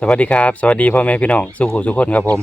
สวัสดีครับสวัสดีพ่อแม่พี่น้องสุขุทุกคนครับผม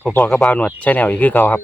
พ่อพ่อกับบ่าวหนวดใช่แนวอีกคือเก่าครับ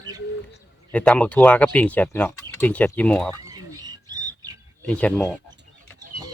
ในตำบักทัวกับปิ้งเขียดพี่น้องปิ้งเขียดกี่โมครับปิ้งเขียดโม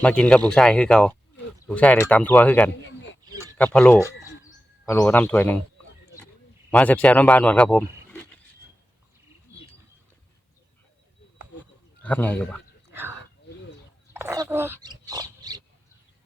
มากินกับลูกชายคือเก่าลูกชายได้ตำทัวคือกัน กับพะโล้พะโล้น้ำถ้วยหนึ่งมาแซ่บๆน้ำบาวหนวดครับผมครับไงอยู่ปะ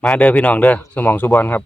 มาเด้อพี่น้องเด้อสมองสุบอลครับ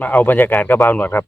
มาเอาบรรยากาศกับบ่าวหนวดครับ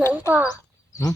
หนังป่าหืม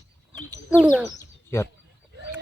ลูกหนังเขียด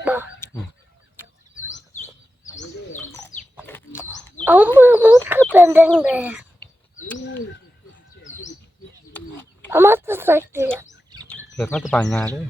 ป่าอืม เอามือมือก็เป็นแดงแดงเอามาจะใส่เกลือเขียดมาตะปางงาเด้อ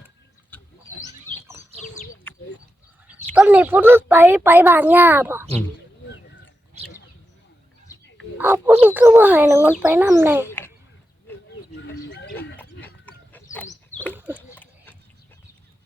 ตอนนี้พูดไปไปบ้านย่าป่ะอืมเอาพูดก็ว่าให้หนังมันไปน้ำแน่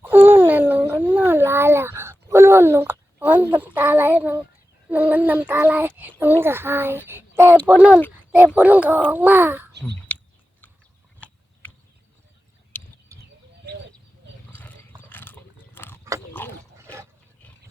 คุณนุ่นเนี่ยหนังมันน่าร้ายแล้วคุณนุ่นหนังมันน้ำตาไหลหนังหนังมันน้ำตาไหลหนังมันก็หาย แต่พูดนุ่นแต่พูดนุ่นก็ออกมา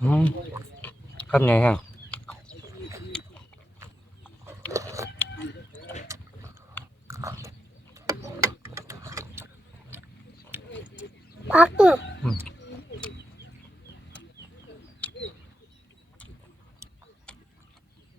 อืมครับไงฮะพักหนึ่งอืม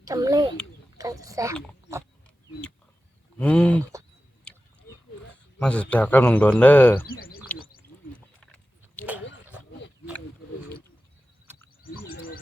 จำเลยกันแซ่บ อื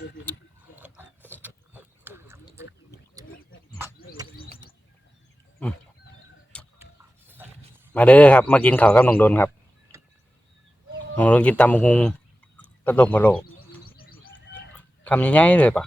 มาเด้อครับ มากินข้าวกับหนุ่งโดนครับหนุ่งโดนกินตำหุงกระต้มพะโลคำใหญ่ๆเลยปะ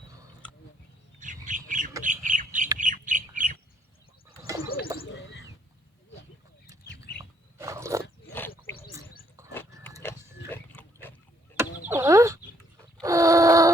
อ๋อเอ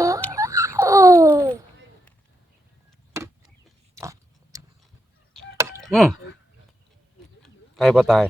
อโอ้ อืมตายปะตาย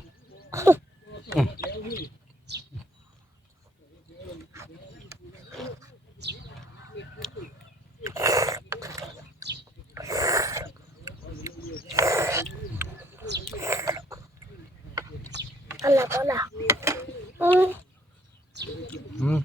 อะไรก็ได้อืมอืม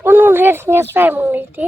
พวกนู้นเฮ็ดเนี่ยใส่มึงนี่ดิ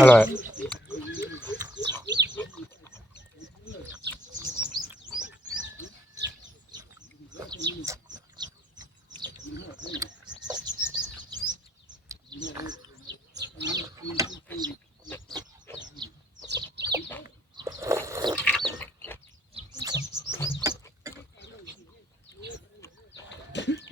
อร่อย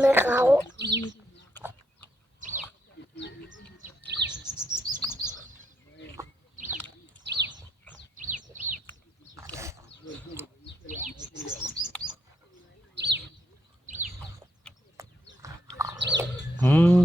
เลยเขาอืม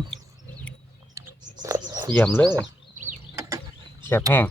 เยี่ยมเลยแซ่บแห้ง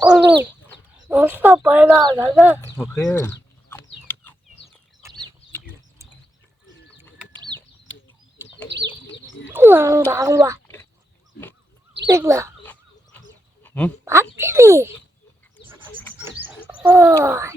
โอ้ยหนูชอบไปแล้วนะเด้อโอเคหลังบางว่ะเด็กเหรอ หืมพักที่นี่โอ้ย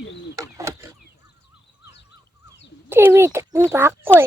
ทีวีจะกินพักกล้วย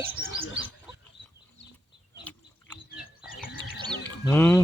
อืม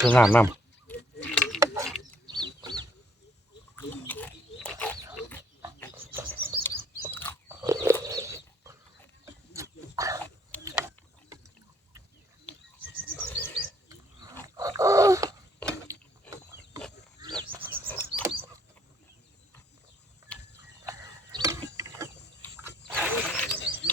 คือง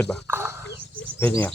ผ็ดปะเผ็ดเนี่ย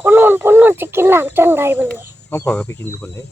คนนู้นคนนู้นจะกินหลังจังใดมันนี่น้องพอก็ไปกินอยู่คนเลย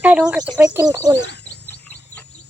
ไอ้น้องก็จะไปกินคน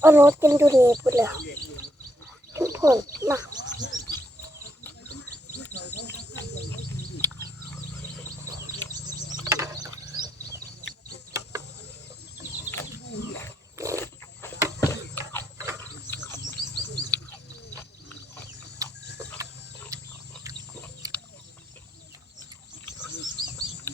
เอาน้องกินดูนี่พูดแล้วกินผล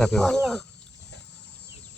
หนักแซ่บไปอัวะนนั้น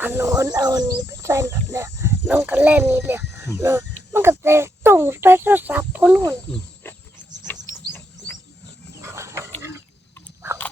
อันนู้นเอาอันนี้ไปใส่นั่นแหละน้องก็เล่นนี่แหละเนอะมันก็แต่ตุ่งไปก็สับพ้นหุ่น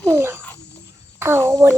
นี่เอาบน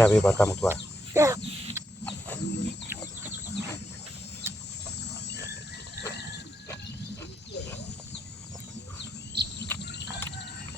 ซ่บไปบ่ตำบักตัวแบบ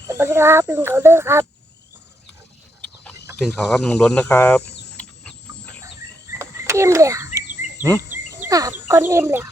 สวัสดีครับลุงเขาเด้อครับเป็นเขาวกับนุ่งล้นนะครับอิ่มเลยอะหึสามคนอิ่มเลย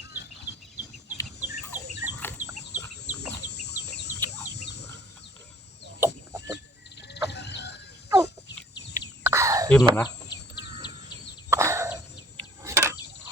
อะชิมหน่อยนะ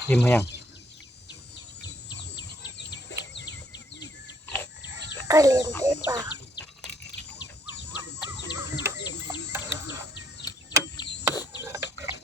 ชิมให้ยังก็เล่นได้ปาก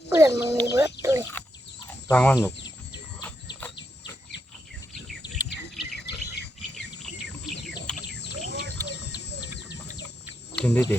เปื่อนมึงมีเบิดเลยตั้งว่าหนุกกินได้ดิ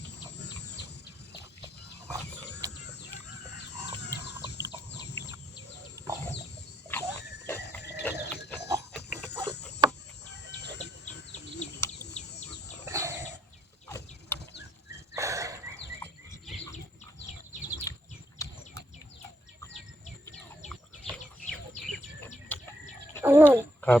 อันนั้น ครับ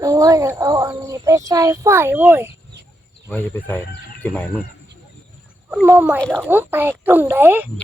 น้องก็จะเอาอันนี้ไปใส่ไฟเว้ยไว่าจะไปใส่จิ๋มใหม่มึงมันบ่ใหม่ดอกมันแตกตุ่มได้อืม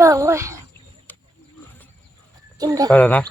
ลองไว้กินได้ไปแล้วนะ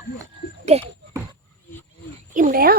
กินแล้ว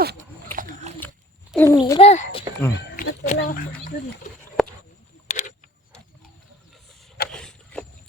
ลืมหนีเด้ออืมแล้วก็นั่ง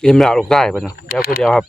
อิ่มแล้วลูกได้ปะเนาะเดี๋ยวคือเดียวครับ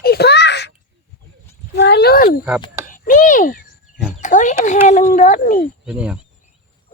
ไอ้ฟ้าฟ้านุ่นครับนี่อืมเขาเห็นแฮหนึ่งเดินนี่เป็นนี่ยัง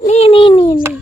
นี่นี่นี่นี่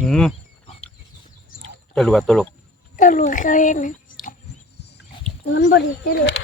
อืมจะรวดตัวลูกตำรวจเขาเห็นนะมันบริสุทธิ์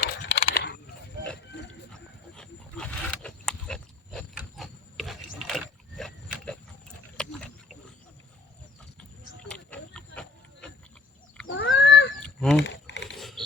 เลยอืม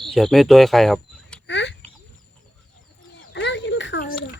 เฉียดไม่ตัวให้ใครครับแล้วกินข้าวเหรอ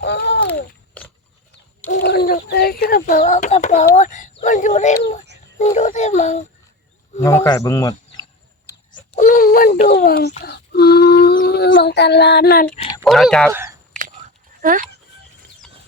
โอ้มันอยู่ใกล้กระเป๋ากระเป๋ามันอยู่ได้มั้ยมันอยู่ได้มั้งยังมาไก่เบิ่งหมดมันมันดูมั้งอืมมองตลาดนั่นพวกน่านั้นจับฮะ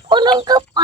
พวกนั้นก็ไป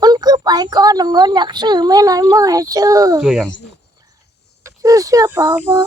มันก็ไปก่อนเงินอยากซื้อไม่น้อยไม่ให้ซื้อเชื่อยังซื้อเสื้อเปล่าปะ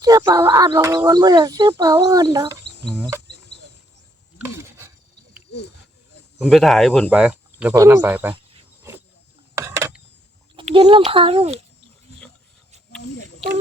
เสื้อเปล่าอ่านของเงินไม่อยากซื้อเปล่าอ่านดอกอืมคุณไปถ่ายให้ผลไปเดี๋ยวพอนั่งไปไปยืนลำพาลุง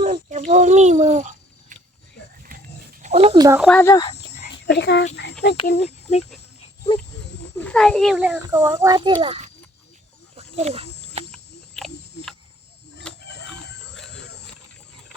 มันจะบ่มีมือคนนั้นบอกว่าจะสวัสดีครับไม่กินไม่ไม่ายิ้มเลยก็ว่าว่าที่ละที่ละ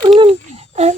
นี่นเออ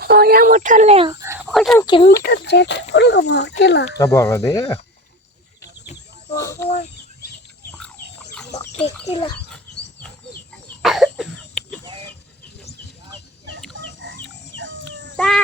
พอยังหมดทันแล้วพอทั้กินหมดทัเสร็จพุ่ก็บอกที่ละจะบอกอะไรเด้บอกว่าบอกเก็กที่ละตา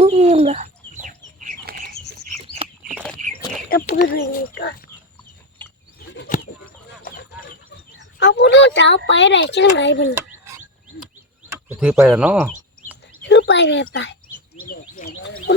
Iniimba. Tapurinika. అప్పుడు చావు పైన వచ్చిన Bible thứ bay là nó thứ bay về bay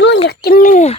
nó nhặt cái nữa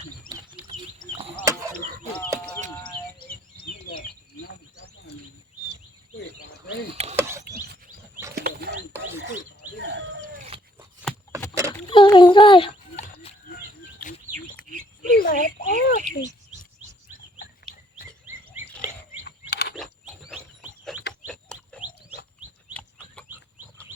Hãy subscribe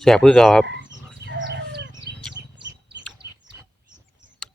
แสบพื้นเก่าครับ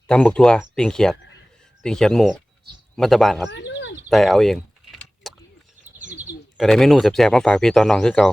ตำบุกทัวปิงเขียดปิงเขียดหมูมัตบานครับ แต่เอาเองก็ได้เมนูแสบๆมาฝากพี่ตอนนอนคือเก่า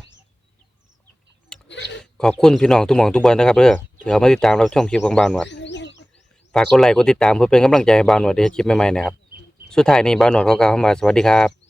ขอบคุณพี่น้องทุกหมองทุกบนนะครับเพื่อถือมาติดตามรับชมคลิปของบานหนวดฝากกดไลค์กดติดตามเพื่อเป็นกำลังใจให้บานหนวดได้คลิปใหม่ๆนะครับ สุดท้ายนี้บานหนวดขอกล่าวคำว่าสวัสดีครับ